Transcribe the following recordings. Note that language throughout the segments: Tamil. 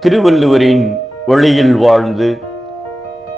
திருவள்ளுவரின் வழியில் வாழ்ந்து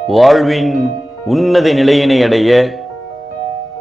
வாழ்வின் உன்னத நிலையினை அடைய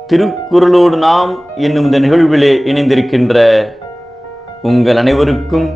திருக்குறளோடு நாம் என்னும் இந்த நிகழ்விலே இணைந்திருக்கின்ற உங்கள் அனைவருக்கும்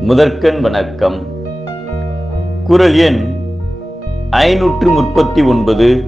முதற்கண் வணக்கம். குரல் எண் ஐநூற்று முப்பத்தி ஒன்பது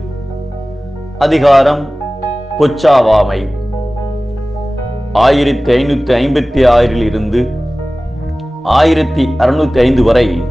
அதிகாரம் பொச்சாவாமை. ஆயிரத்தி ஐநூற்றி ஐம்பத்தி ஆறில் இருந்து ஆயிரத்தி அறுநூத்தி ஐந்து வரை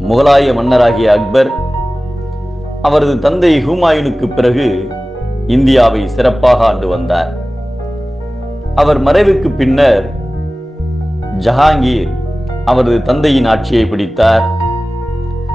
முகலாய மன்னராகிய அக்பர் அவரது தந்தை ஹுமாயூனுக்கு பிறகு இந்தியாவை சிறப்பாக ஆண்டு வந்தார். அவர் மறைவுக்கு பின்னர் ஜஹாங்கீர் அவரது தந்தையின் ஆட்சியை பிடித்தார்.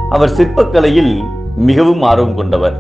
அவர் சிற்பக்கலையில் மிகவும் ஆர்வம் கொண்டவர்.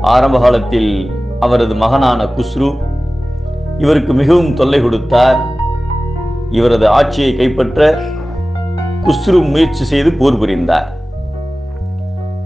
ஆரம்ப காலத்தில் அவரது மகனான குஸ்ரு இவருக்கு மிகவும் தொல்லை கொடுத்தார். இவரது ஆட்சியை கைப்பற்ற குஸ்ரு முயற்சி செய்து போர் புரிந்தார்.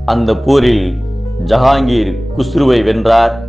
அந்த போரில் ஜஹாங்கீர் குஸ்ருவை வென்றார்.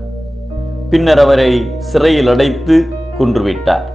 பின்னர் அவரை சிறையில் அடைத்து கொன்றுவிட்டார்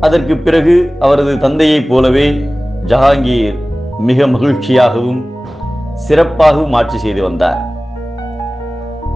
அதற்கு பிறகு அவரது தந்தையைப் போலவே ஜஹாங்கீர் மிக மகிழ்ச்சியாகவும் சிறப்பாகவும் ஆட்சி செய்து வந்தார்.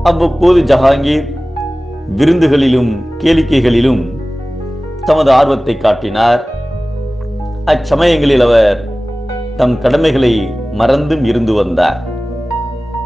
அவ்வப்போது ஜஹாங்கீர் விருந்துகளிலும் கேளிக்கைகளிலும் தமது ஆர்வத்தை காட்டினார். அச்சமயங்களில் அவர் தம் கடமைகளை மறந்தும் இருந்து வந்தார்.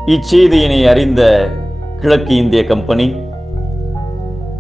இச்செய்தியினை அறிந்த கிழக்கு இந்திய கம்பெனி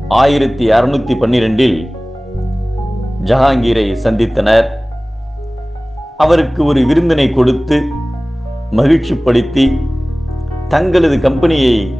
ஆயிரத்தி அறுநூத்தி பன்னிரெண்டில் ஜஹாங்கீரை சந்தித்தனர். அவருக்கு ஒரு விருந்தினை கொடுத்து மகிழ்ச்சிப்படுத்தி தங்களது கம்பெனியை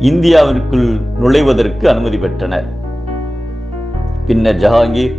இந்தியாவிற்குள் நுழைவதற்கு அனுமதி பெற்றனர். பின்னர் ஜஹாங்கீர்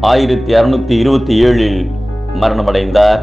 ஆயிரத்தி அறுநூத்தி இருபத்தி ஏழில் மரணமடைந்தார்.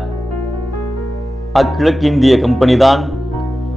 அக்கிழக்கிந்திய கம்பெனிதான்.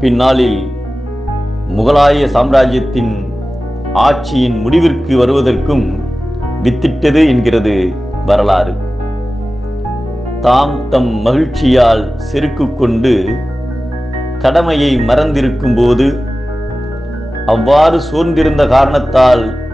பின்னாளில் முகலாய சாம்ராஜ்யத்தின் ஆட்சியின் முடிவிற்கு வருவதற்கும் வித்திட்டது என்கிறது வரலாறு. தாம் தம் மகிழ்ச்சியால் செருக்கு கொண்டு கடமையை மறந்திருக்கும் போது அவ்வாறு சோர்ந்திருந்த காரணத்தால்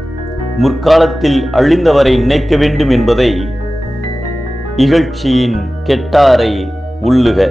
முற்காலத்தில் அழிந்தவரை நினைக்க வேண்டும் என்பதை இகழ்ச்சியின் கெட்டாரை உள்ளுக.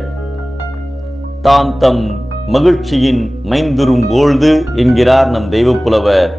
தாம் தம் மகிழ்ச்சியின் மைந்துரும் போழ்து என்கிறார் நம் தெய்வப்புலவர்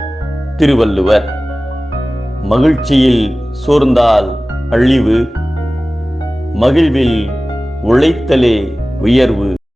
திருவள்ளுவர். மகிழ்ச்சியில் சோர்ந்தால் அழிவு மகிழ்வில் உழைத்தலே உயர்வு.